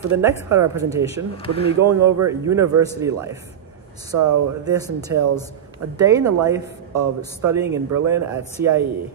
For the next part of our presentation, we're going to be going over university life. So this entails a day in the life of studying in Berlin at CIEE.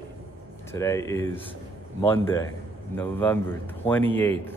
Today is Monday, November 28th,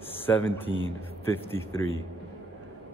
1753.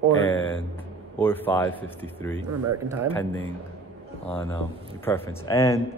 Or and or 553 in American time. depending on um, your preference and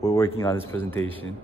we're working on this presentation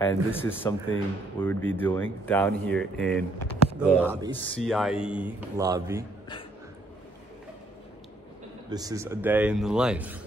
and this is something we would be doing down here in The the, lobby. CIEE lobby this is a day in the life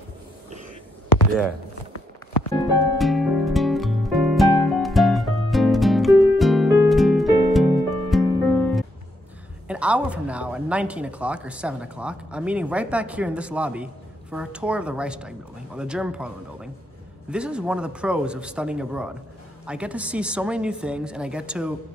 yeah An hour from now, at 19 o'clock or 7 o'clock, I'm meeting right back here in this lobby for a tour of the Reichstag building, or the German Parliament building. This is one of the pros of studying abroad. I get to see so many new things and I get to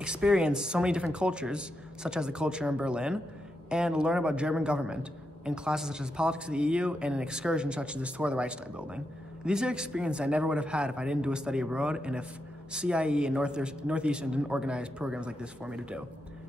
experience so many different cultures, such as the culture in Berlin, and learn about German government in classes such as politics of the EU and an excursion such as this tour of the Reichstag building. These are experiences I never would have had if I didn't do a study abroad and if CIEE and North- Northeastern didn't organize programs like this for me to do.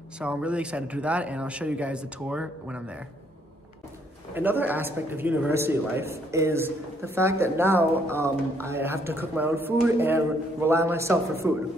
So I'm really excited to do that, and I'll show you guys the tour when I'm there. Another aspect of university life is the fact that now um, I have to cook my own food and rely on myself for food.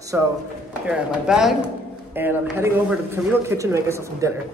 So here I have my bag, and I'm heading over to the communal kitchen to make myself some dinner.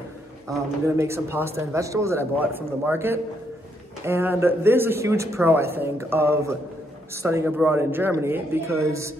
Um, I'm gonna make some pasta and vegetables that I bought from the market. And this is a huge pro, I think, of studying abroad in Germany because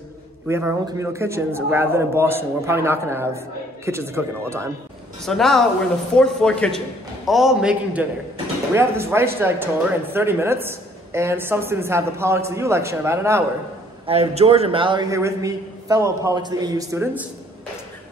we have our own communal kitchens rather than in Boston. We're probably not gonna have kitchens to cook in all the time. So now we're in the fourth floor kitchen, all making dinner. We have this Reichstag tour in 30 minutes, and some students have the Politics of the EU lecture in about an hour. I have George and Mallory here with me, fellow Politics of the EU students.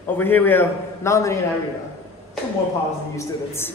Over here we have Nandini and Irina, some more Politics of the EU students.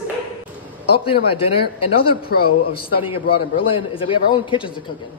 Update on my dinner. Another pro of studying abroad in Berlin is that we have our own kitchens to cook in.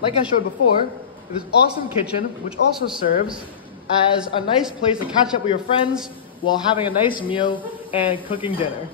Like I showed before, this awesome kitchen, which also serves as a nice place to catch up with your friends while having a nice meal and cooking dinner.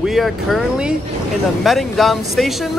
We are currently in the Mehringdamm station,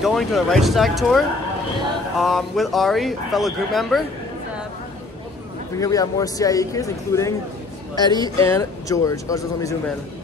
going to the Reichstag tour um, with Ari, fellow group member. Over Here we have more CIEE kids, including Eddie and George. Oh, just let me zoom in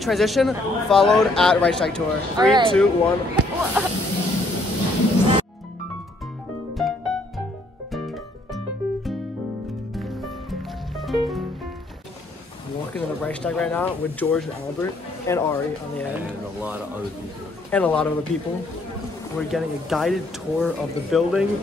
transition followed at Reichstag tour. Three, Alright. two, one. Reichstag right now with George and Albert and Ari on the end and a lot of other people and a lot of other people. We're getting a guided tour of the building.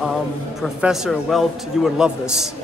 Um, Professor Welt, you would love this.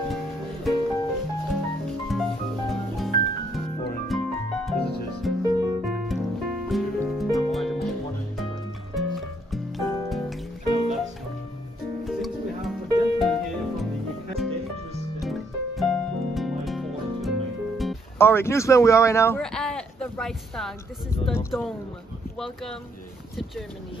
America. Ari, can you explain where we are right now? We're at the Reichstag. This is the dome. Welcome to Germany.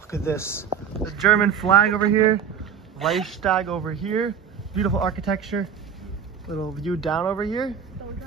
Look at this. The German flag over here, Reichstag over here, beautiful architecture. Little view down over here.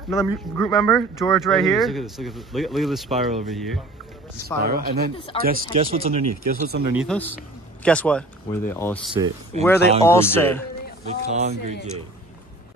Another group member, George right Look here. at this. Look at this. Look at, look at the spiral over here. Spiral. And then guess guess what's underneath. Guess what's underneath us? Guess what? Where they all sit. Where they all sit. They congregate.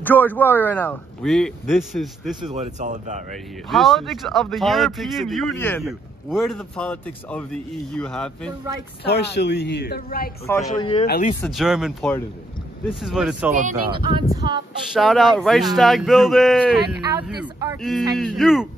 George, where are we right now? We. This is this is what it's all about right here. This Politics of the politics European of the Union. EU. Where do the politics of the EU happen? The happen? Reichstag. Partially here. The Reichstag. Partially here. At least the German part of it. This is what it's all about. on top of Shout the out Reichstag Check building. out this architecture. EU.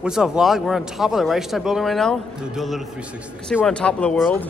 What's up, vlog? We're on top of the Reichstag building right now. Do, do a little 360. See, we're on top of the world.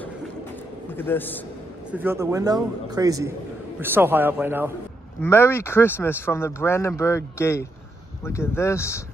Look at this. If you out the window, crazy. We're so high up right now. Merry Christmas from the Brandenburg Gate. Look at this.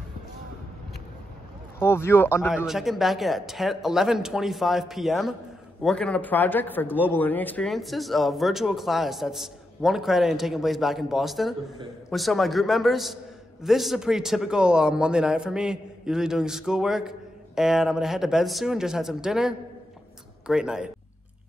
Whole view of under. All right, checking back at 10, 11:25 p.m. Working on a project for Global Learning Experiences, a virtual class that's one credit and taking place back in Boston with some of my group members. This is a pretty typical uh, Monday night for me. Usually doing schoolwork, and I'm gonna head to bed soon. Just had some dinner. Great night.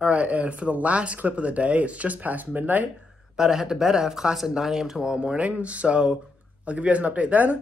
All right, and for the last clip of the day, it's just past midnight. About to head to bed. I have class at 9 a.m. tomorrow morning, so I'll give you guys an update then.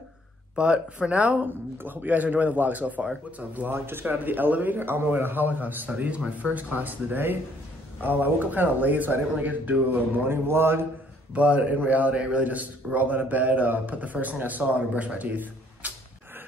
But for now, I hope you guys are enjoying the vlog so far. What's up, vlog? Just got out of the elevator on my way to Holocaust Studies, my first class of the day. Um, I woke up kind of late, so I didn't really get to do a morning vlog. But in reality, I really just rolled out of bed, uh, put the first thing I saw on and brushed my teeth.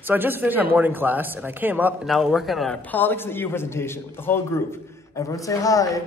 So I just finished my morning class, and I came up, and now we're working on our Politics of the EU presentation with the whole group. Everyone say hi.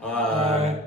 Hi.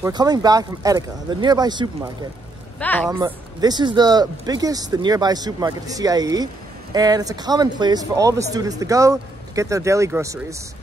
We're coming back from Edeka, the nearby supermarket. Facts. Um, this is the biggest, the nearby supermarket to CIEE, and it's a common place for all the students to go to get their daily groceries.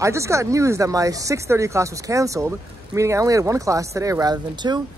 I just got news that my 6.30 class was canceled, meaning I only had one class today rather than two.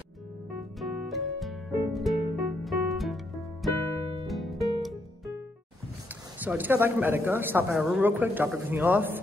So I just got back from Edeka, stopped by my room real quick, dropped everything off,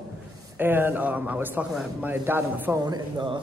and um, I was talking to my dad on the phone in the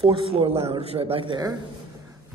fourth floor lounge right back there.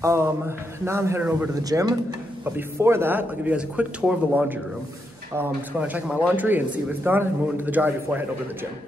Um, now I'm heading over to the gym, but before that, I'll give you guys a quick tour of the laundry room. Um, just gonna check my laundry and see if it's done and move into the dryer before I head over to the gym.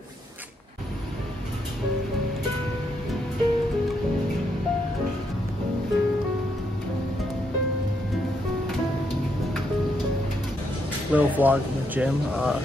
Little vlog in the gym, uh,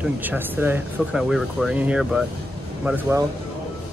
doing chest today. I feel kind of weird recording in here, but might as well.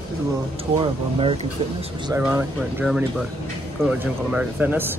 Here's a little tour of American Fitness, which is ironic. We're in Germany, but go to a gym called American Fitness.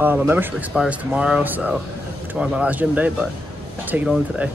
Um, my membership expires tomorrow, so tomorrow's my last gym day, but I take it on today.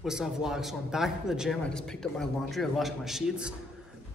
What's up vlog? So I'm back from the gym. I just picked up my laundry. I washed my sheets.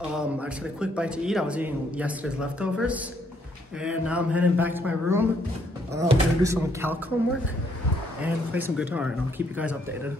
Um, I just had a quick bite to eat. I was eating yesterday's leftovers. And now I'm heading back to my room. Uh, I'm gonna do some calc homework and play some guitar and I'll keep you guys updated.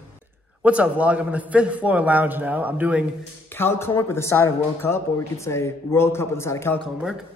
What's up vlog? I'm in the fifth floor lounge now. I'm doing calc homework with the side of World Cup, or we could say World Cup with the side of calc homework.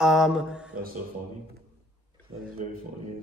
Um, That's so funny. That is very funny.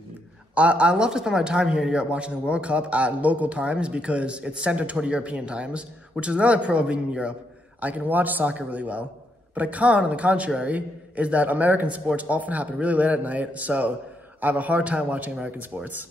I, I love to spend my time here in Europe watching the World Cup at local times because it's centered toward European times, which is another pro of being in Europe. I can watch soccer really well. But a con, on the contrary, is that American sports often happen really late at night, so I have a hard time watching American sports.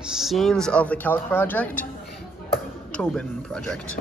Scenes of the Calc project, Tobin project.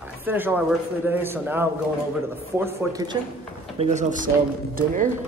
I finished all my work for the day, so now I'm going over to the fourth floor kitchen, make myself some dinner.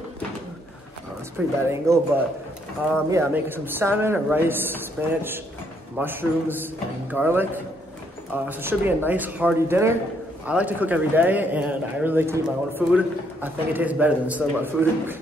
Uh, it's a pretty bad angle, but um, yeah, making some salmon, rice, spinach, mushrooms, and garlic. Uh, so it should be a nice hearty dinner. I like to cook every day, and I really like to eat my own food. I think it tastes better than store-bought food.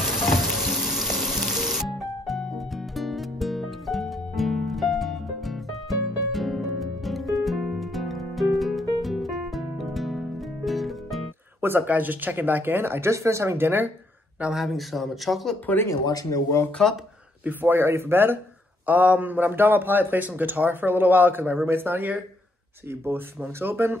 What's up guys, just checking back in. I just finished having dinner. Now I'm having some chocolate pudding and watching the World Cup before I get ready for bed. Um, when I'm done, I'll probably play some guitar for a little while because my roommate's not here. See both monks open.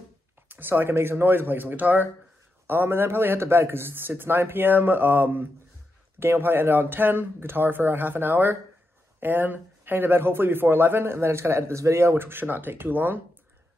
So I can make some noise and play some guitar. Um, and then probably head to bed because it's, it's 9 p.m. Um, the game will probably end around 10. Guitar for around half an hour. And heading to bed hopefully before 11. And then I just gotta edit this video, which should not take too long.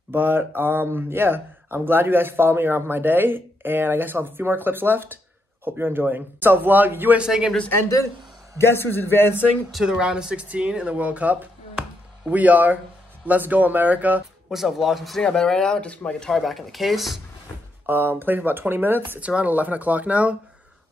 But, um, yeah, I'm glad you guys follow me around my day. And I guess I'll have a few more clips left. Hope you're enjoying. So vlog, USA game just ended. Guess who's advancing to the round of 16 in the World Cup? We are. Let's go America. What's up vlog? I'm sitting on bed right now, just put my guitar back in the case. Um, played for about 20 minutes. It's around 11 o'clock now.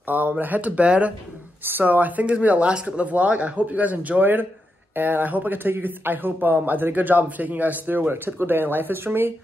Um, I'm gonna head to bed. So I think this will be the last clip of the vlog. I hope you guys enjoyed. And I hope I could take you, I hope um, I did a good job of taking you guys through what a typical day in life is for me.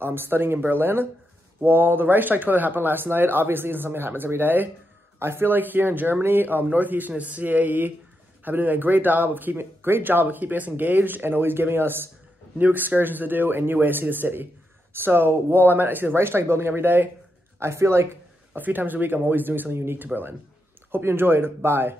Um, studying in Berlin. Well, the Reichstag toilet happened last night. Obviously, it's something that happens every day. I feel like here in Germany, um, Northeastern and CIEE have been doing a great job of keeping great job of keeping us engaged and always giving us new excursions to do and new ways to see the city. So while I might not see the Reichstag building every day, I feel like a few times a week I'm always doing something unique to Berlin. Hope you enjoyed. Bye.